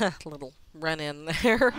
little run in there.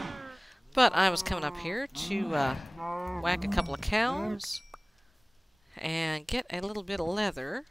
But I was coming up here to uh, whack a couple of cows and get a little bit of leather.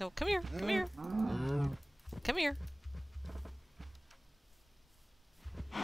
No, come here, come here. Come here. There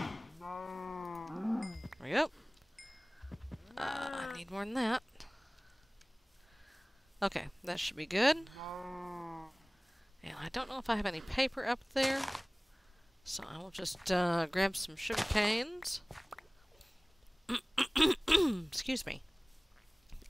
we go. Uh, I need more than that. Okay, that should be good. And I don't know if I have any paper up there. So I will just uh, grab some sugar canes. Excuse me.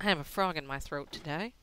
I have a frog in my throat today.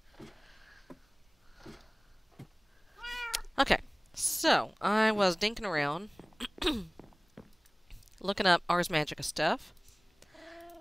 Okay, so I was dinking around, looking up Ars Magica stuff,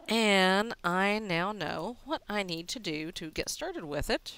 and I now know what I need to do to get started with it.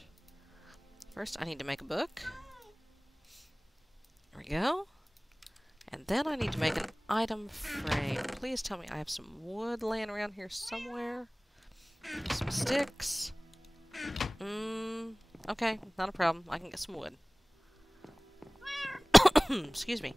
First, I need to make a book. There we go. And then I need to make an item frame. Please tell me I have some wood laying around here somewhere. Some sticks. Mmm, okay, not a problem. I can get some wood. Excuse me.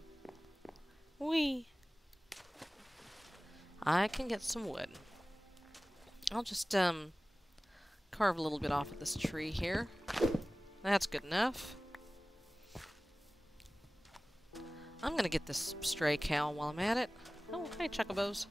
Wee. I can get some wood. I'll just, um, carve a little bit off of this tree here. That's good enough. I'm gonna get this stray cow while I'm at it. Oh, hey, Chocobos.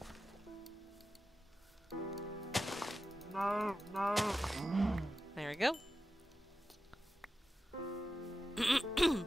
No, no. There we go.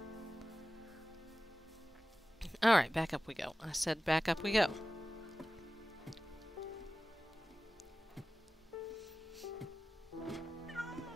Alright, back up we go. I said back up we go.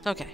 Okay.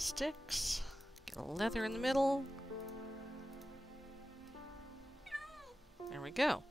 Sticks. Get a leather in the middle. There we go.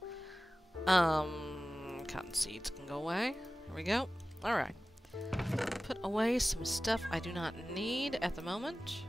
Um, cotton seeds can go away. There we go. Alright. Put away some stuff I do not need at the moment.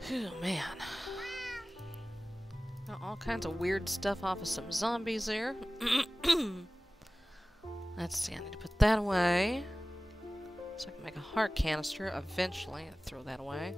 Phew, man. All kinds of weird stuff off of some zombies there. Let's see, I need to put that away. So I can make a heart canister eventually throw that away.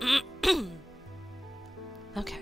okay.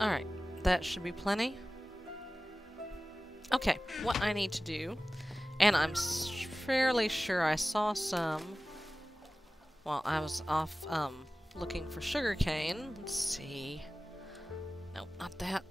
Alright, that should be plenty. Okay, what I need to do, and I'm fairly sure I saw some while I was off um, looking for sugarcane. Let's see. Nope, not. That.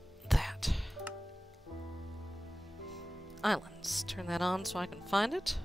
Islands. Turn that on so I can find it.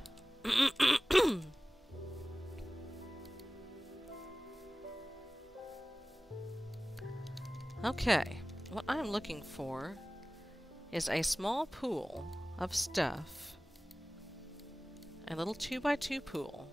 okay, what I'm looking for is a small pool of stuff. A little 2 by 2 pool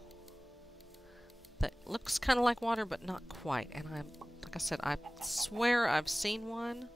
that looks kind of like water, but not quite. And I'm, like I said, I swear I've seen one.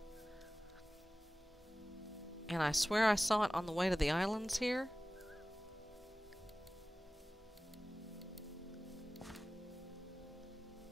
And I swear I saw it on the way to the islands here.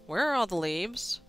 Where are all the leaves?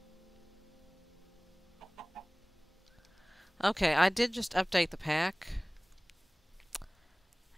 Okay, I did just update the pack.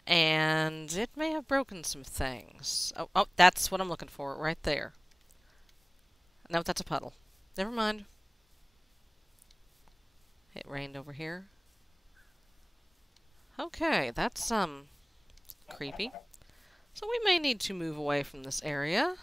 And it may have broken some things. Oh, oh, that's what I'm looking for, right there. No, that's a puddle. Never mind. It rained over here. Okay, that's, um, creepy. So we may need to move away from this area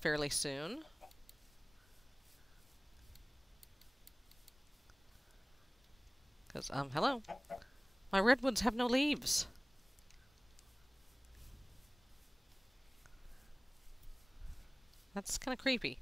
fairly soon. Because, um, hello. My redwoods have no leaves. That's kind of creepy.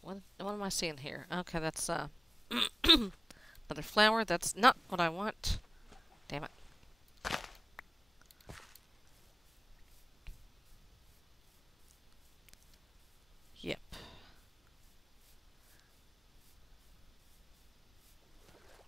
What, what am I seeing here? Okay, that's, uh, another flower. That's not what I want. Damn it. Yep.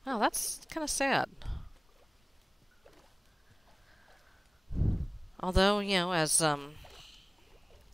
Wow, that's kind of sad. Although, you know, as um,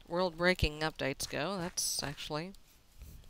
world-breaking updates go, that's actually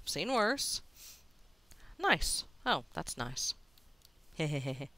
seen worse. Nice. Oh, that's nice. See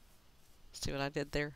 what I did there?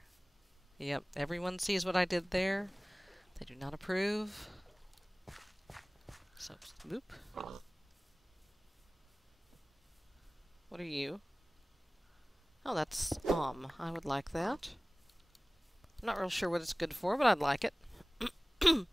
Yep, everyone sees what I did there. They do not approve. So, boop. What are you? Oh, that's um. I would like that. I'm not real sure what it's good for, but I'd like it.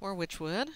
More witchwood.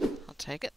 I'll take it.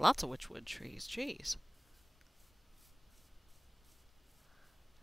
Lots of witchwood trees. Jeez.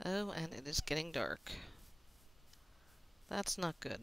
Oh, and it is getting dark. That's not good.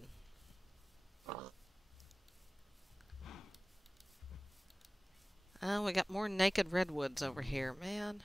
Oh, we got more naked redwoods over here, man.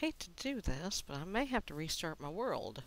Hate to do this, but I may have to restart my world.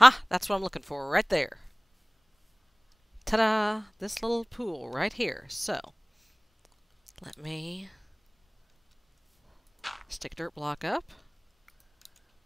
Ah, that's what I'm looking for, right there. Ta-da! This little pool right here. So, let me stick a dirt block up.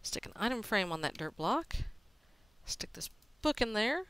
Stick an item frame on that dirt block. Stick this book in there.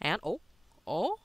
And, oh, oh,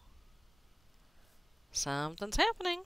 something's happening.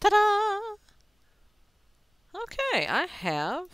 Ta-da! Okay, I have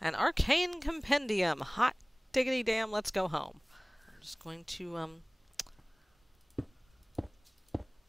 an arcane compendium. Hot diggity damn, let's go home. I'm just going to, um,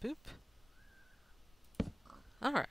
boop. Alright,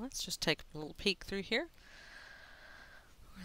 let's just take a little peek through here.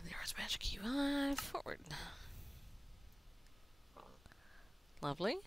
The Ars Magic UI forward. Lovely.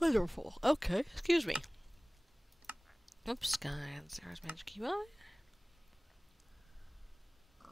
Wonderful. Okay, excuse me. Oops, guys. There's Magic UI.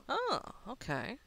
Oh, okay.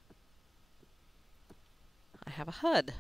I have a HUD.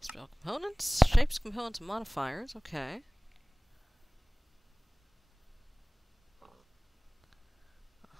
Spell components, shapes, components, modifiers. Okay.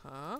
Uh-huh.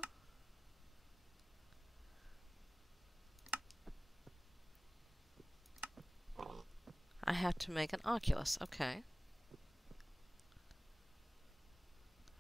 I have to make an Oculus. Okay.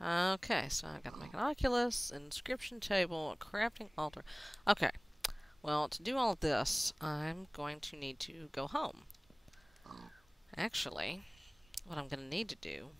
Okay, so I've got to make an Oculus, inscription table, crafting altar. Okay. Well, to do all of this, I'm going to need to go home. Actually, what I'm going to need to do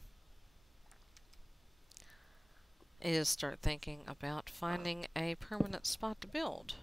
is start thinking about finding a permanent spot to build.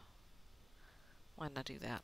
Why I do that?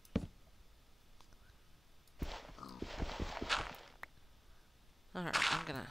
Alright, I'm gonna...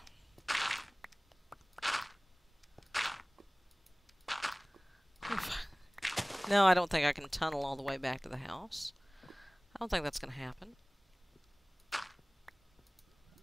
no, I don't think I can tunnel all the way back to the house. I don't think that's gonna happen.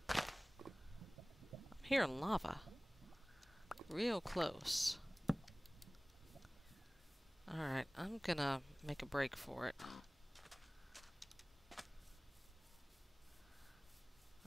I'm hearing lava. Real close. Alright, I'm gonna make a break for it.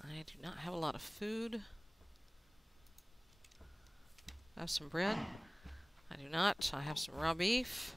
I do not have a lot of food. I have some bread. I do not. I have some raw beef.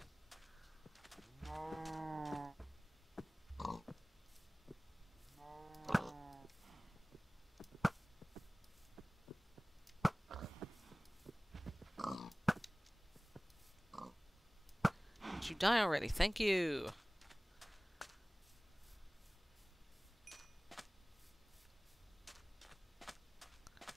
Did you die already? Thank you.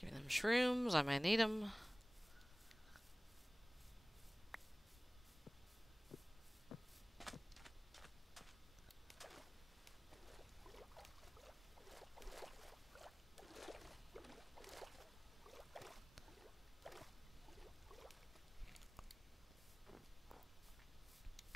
Give me them shrooms. I may need them.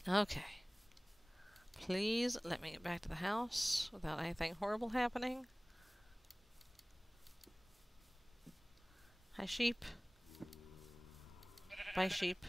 Okay. Please let me get back to the house without anything horrible happening. Hi, sheep. Bye, sheep.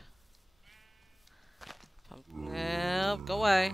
go away.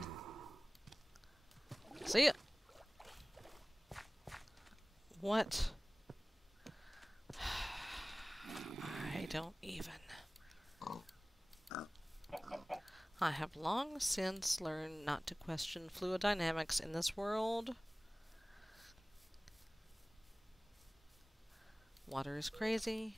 See ya. What? I don't even. I have long since learned not to question fluid dynamics in this world. Water is crazy.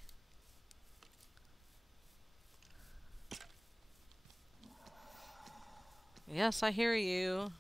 Yes, I hear you.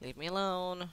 Leave me alone.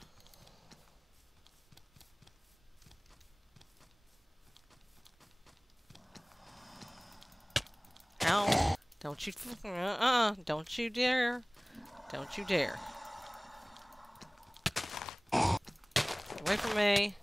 Don't you... Uh-uh. Don't you dare. Don't you dare. Away from me.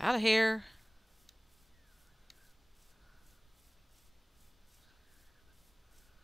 Out of here.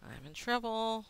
I'm in trouble.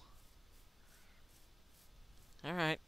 Alright.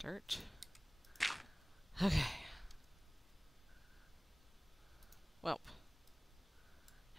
Dirt. Okay. Well,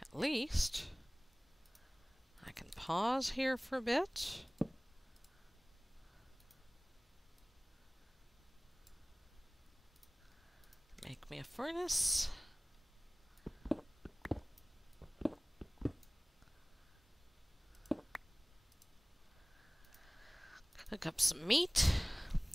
at least I can pause here for a bit. Make me a furnace. Cook up some meat.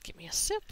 Give me a sip.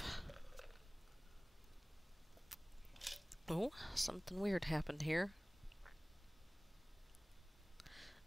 Oh, something weird happened here.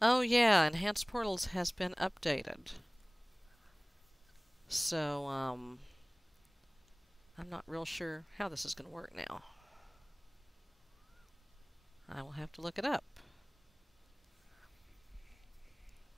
Oh yeah, Enhanced Portals has been updated. So, um, I'm not real sure how this is going to work now. I will have to look it up.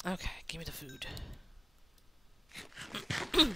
Okay, give me the food.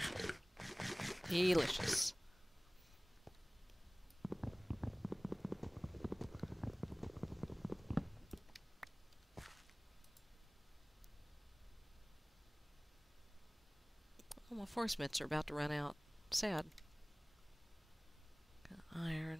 Delicious. My force mitts are about to run out. Sad. Got iron.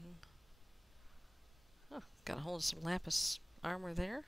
Oh, got a hold of some lapis armor there.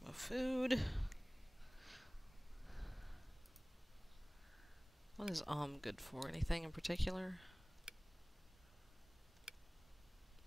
More food. What is Om good for? Anything in particular?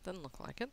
Doesn't look like it.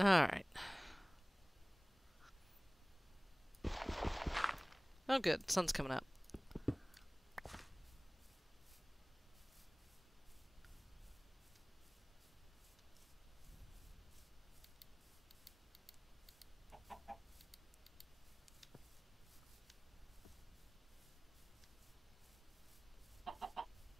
Alright. Oh good, sun's coming up.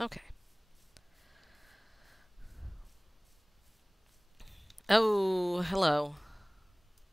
Okay. Oh, hello.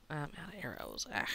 I'm out Ah.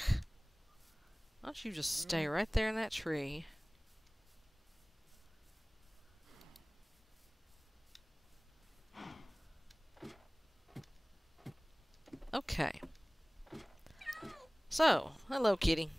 Why don't you just stay right there in that tree? Okay. So, hello, kitty.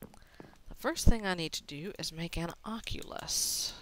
The first thing I need to do is make an oculus.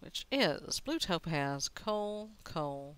which is blue topaz, coal, coal,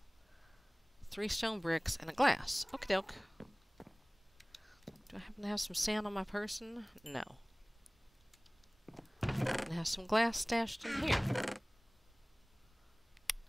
three stone bricks, and a glass. Okie doke. Do I happen to have some sand on my person? No. I have some glass stashed in here.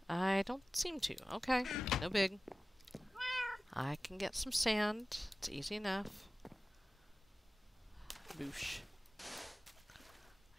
I don't seem to. Okay, no big. I can get some sand. It's easy enough. Boosh.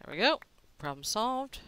There we go. Problem solved.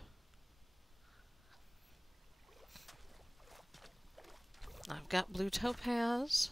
I've got blue topaz.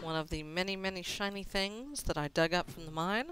One of the many, many shiny things that I dug up from the mine.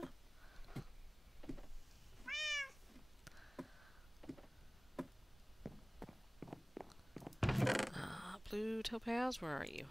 Uh, blue topaz, where are you?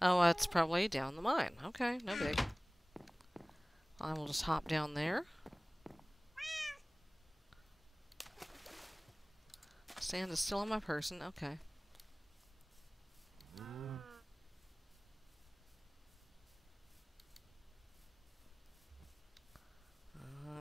Oh, it's probably down the mine. Okay, no big. I will just hop down there. Sand is still on my person. Okay.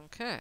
Okay.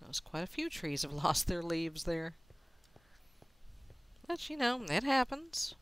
There's quite a few trees have lost their leaves there. But, you know, it happens.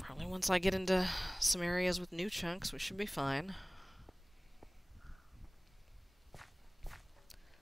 Probably once I get into some areas with new chunks, we should be fine.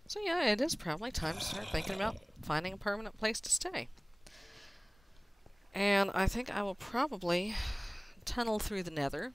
So yeah, it is probably time to start thinking about finding a permanent place to stay. And I think I will probably tunnel through the nether,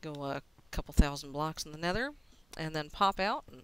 go a couple thousand blocks in the nether, and then pop out and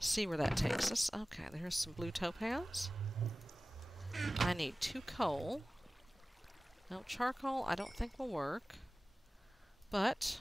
see where that takes us. Okay, there's some blue topaz. I need two coal. No, charcoal I don't think will work. But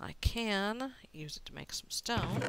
I can use it to make some stone.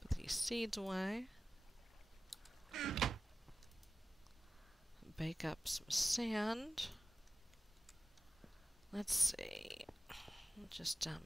Put these seeds away. Bake up some sand. Let's see. Just, um...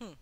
Hmm.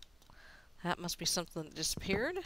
That must be something that disappeared.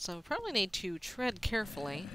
So we probably need to tread carefully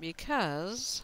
because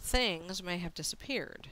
things may have disappeared.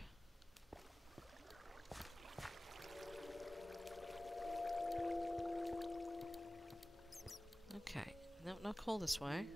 Okay, no, no coal this way.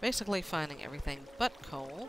Basically finding everything but coal.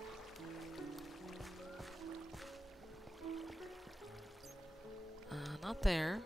Not there.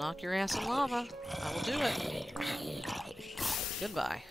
Knock your ass in lava. I will do it. Goodbye.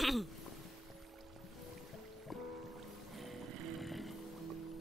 I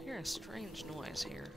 hear a strange noise here.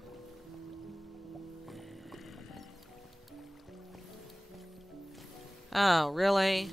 Oh, really?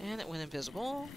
And it went invisible.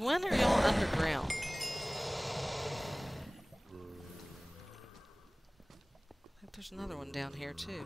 When are y'all underground? I think there's another one down here too.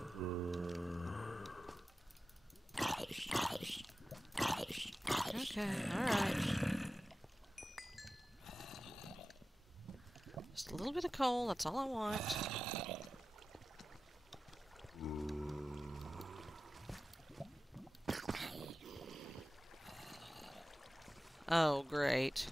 Okay, alright. Just a little bit of coal, that's all I want. Oh, great.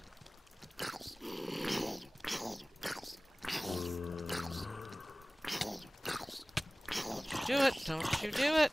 Do it! Don't you do it!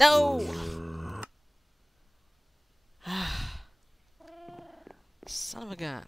No! Son of a gun.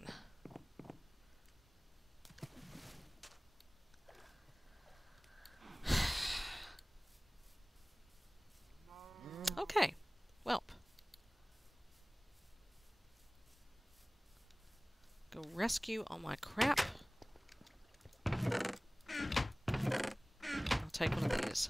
Okay. Welp. Go rescue all my crap. I'll take one of these.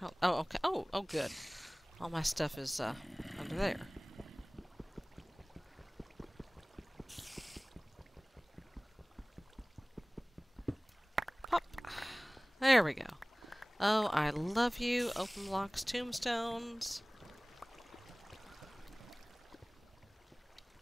Oh, oh, okay. Oh, oh, good. All my stuff is uh, under there. Pop. There we go. Oh, I love you. Open blocks, tombstones.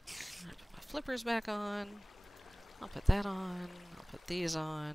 Put my flippers back on. I'll put that on. I'll put these on.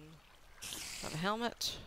Got a helmet.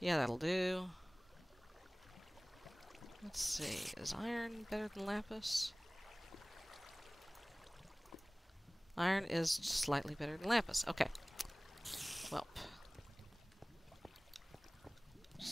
Yeah, that'll do. Let's see, is iron better than lapis? Iron is slightly better than lapis. Okay. Well.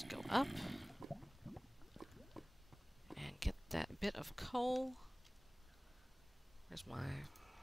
Just go up. And get that bit of coal. There's my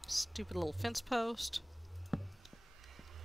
stupid little fence post.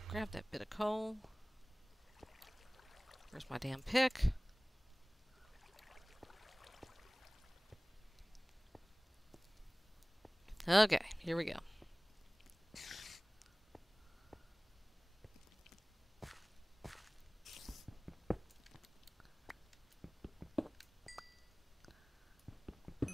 Grab that bit of coal. Where's my damn pick? Okay, here we go.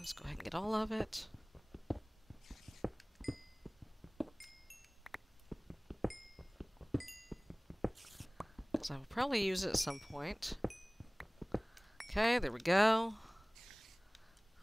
Let's go ahead and get all of it. Because I will probably use it at some point. Okay, there we go.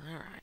Alright.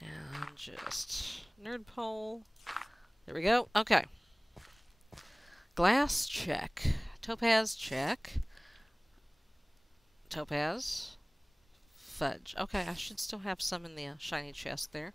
And just nerd pole. There we go. Okay. Glass, check. Topaz, check. Topaz. Fudge. Okay, I should still have some in the uh, shiny chest there.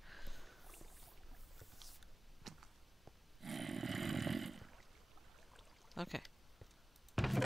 Okay.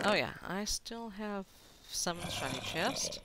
Oh yeah, I still have some in the shiny chest.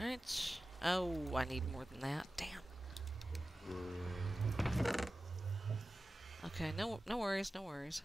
Alright. Oh, I need more than that. Damn. Okay, no no worries, no worries.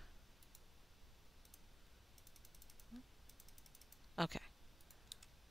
Okay.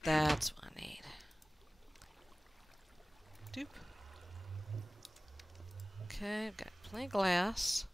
That's what I need. Doop. Okay, I've got plenty of glass.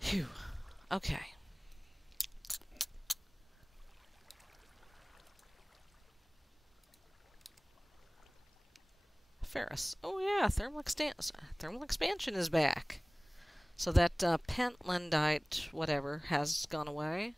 Phew. Okay. Ferrous. Oh yeah, thermal, thermal expansion is back. So that uh, pentlandite whatever has gone away.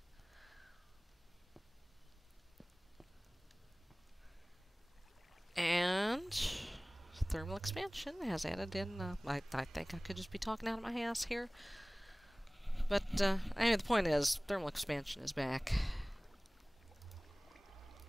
And thermal expansion has added in. Uh, I, I think I could just be talking out of my ass here. But uh, the point is, thermal expansion is back.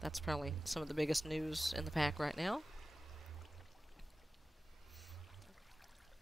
That's probably some of the biggest news in the pack right now.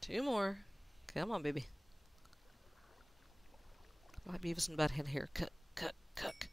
Two more. Come on, baby. Like Beavis and Butthead here. Cook, cook, cook.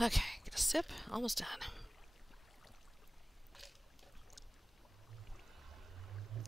Okay, get a sip. Almost done.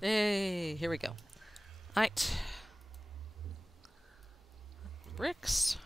Hey, here we go. Alright. Bricks.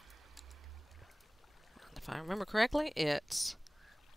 If I remember correctly, it's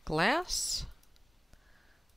glass,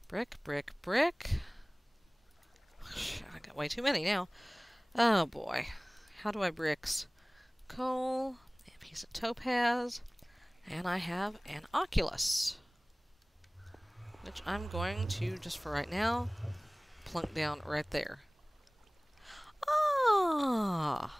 brick, brick, brick. I got way too many now. Oh boy. How do I bricks? Coal, a piece of topaz, and I have an oculus. Which I'm going to, just for right now, plunk down right there. Ah!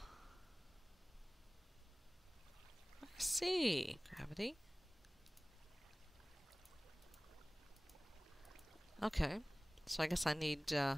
I see. Gravity. Okay. So I guess I need, uh,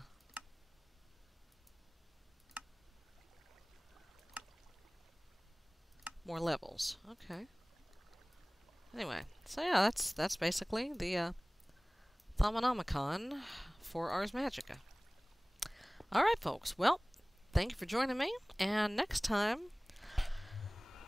more levels. Okay. Anyway, so yeah, that's that's basically the uh, Thaumonomicon for Ars Magica. Alright, folks. Well, thank you for joining me. And next time,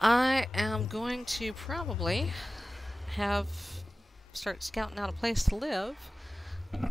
I am going to probably have start scouting out a place to live.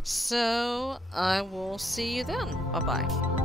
So, I will see you then. Bye-bye.